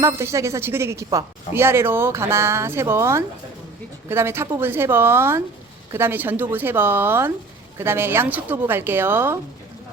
가마부터 시작해서 지그재기 기법. 위아래로 가마 세 번. 그 다음에 탑 부분 세 번. 그 다음에 전두부 세 번. 그 다음에 양측 두부 갈게요.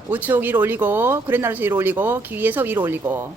우측 위로 올리고, 구렛나루에서 위로 올리고, 귀 위에서 위로 올리고.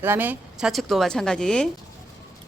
그 다음에 좌측도 마찬가지.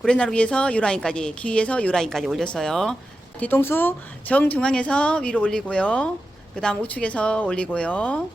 구렛나루 위에서 유라인까지, 귀 위에서 유라인까지 올렸어요. 뒤통수 정중앙에서 위로 올리고요. 그 다음 우측에서 올리고요.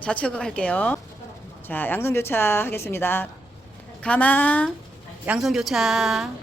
좌측 할게요. 자, 양손 교차 하겠습니다. 가마, 양손 교차.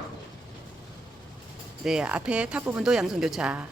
네, 앞에 탑 부분도 양손 교차.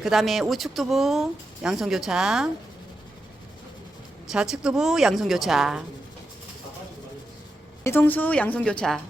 그 다음에 우측 두부, 양손 교차. 좌측 두부, 양손 교차. 뒤통수, 양손 교차.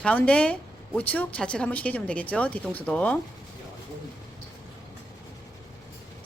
가운데 우측, 좌측 한 번씩 해주면 되겠죠? 뒤통수도.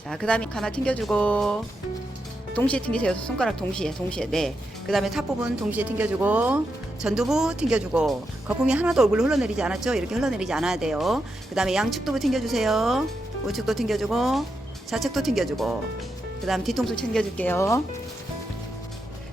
자, 그 다음에 가마 튕겨주고, 동시에 튕기세요. 손가락 동시에, 동시에. 네. 그 다음에 탑 부분 동시에 튕겨주고, 전두부 튕겨주고, 거품이 하나도 얼굴로 흘러내리지 않았죠? 이렇게 흘러내리지 않아야 돼요. 그 다음에 양측 두부 튕겨주세요. 우측도 튕겨주고, 좌측도 튕겨주고, 그 다음 뒤통수 튕겨줄게요.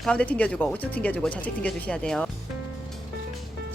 가운데 튕겨주고, 우측 튕겨주고, 좌측 튕겨주셔야 돼요.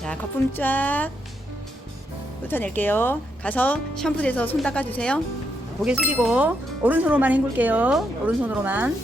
자, 거품 쫙 훑어낼게요. 가서 샴푸대서 손 닦아주세요. 고개 숙이고 오른손으로만 헹굴게요. 오른손으로만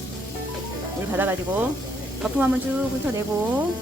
물 받아가지고 거품 한번 쭉 훑어내고 어?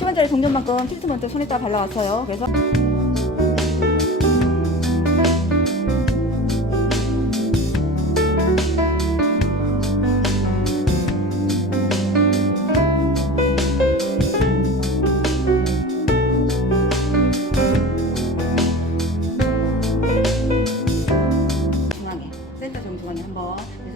10원짜리 동전만큼 트리트먼트 손에다 발라왔어요. 그래서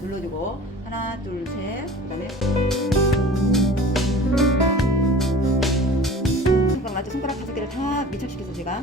눌러주고 하나 둘 셋 그다음에 손가락 맞죠? 손가락 다섯 개를 다 밀착시켜서 제가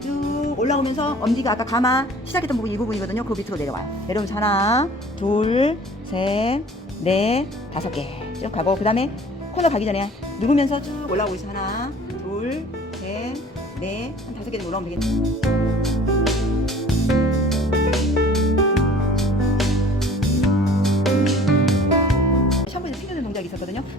쭉 올라오면서 엄지가 아까 가마 시작했던 부분 이 부분이거든요. 그 밑으로 내려와요. 내려오면서 하나, 둘, 셋, 넷, 다섯 개 쭉 가고 그 다음에 코너 가기 전에 누르면서 쭉 올라오고 있어. 하나, 둘, 셋, 넷, 한 다섯 개 정도 올라오면 되겠네.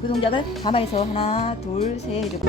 그 동작을 가마에서 하나, 둘, 셋 이렇게.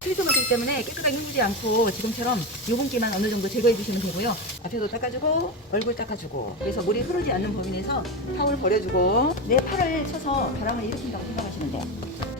트리트먼트이기 때문에 깨끗하게 헹구지 않고 지금처럼 유분기만 어느 정도 제거해 주시면 되고요. 앞에도 닦아주고 얼굴 닦아주고 그래서 물이 흐르지 않는 범위 내에서 타올 버려주고 내 팔을 쳐서 바람을 일으킨다고 생각하시면 돼요.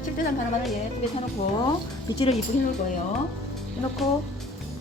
칠대산 바람만을 예쁘게 쳐놓고 빗질을 이쁘게 해놓을 거예요. 해놓고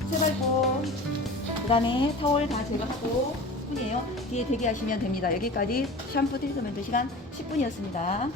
세발고 그 다음에 타올 다 제거하고 뿐이에요. 뒤에 대기하시면 됩니다. 여기까지 샴푸 트리트먼트 시간 10분이었습니다.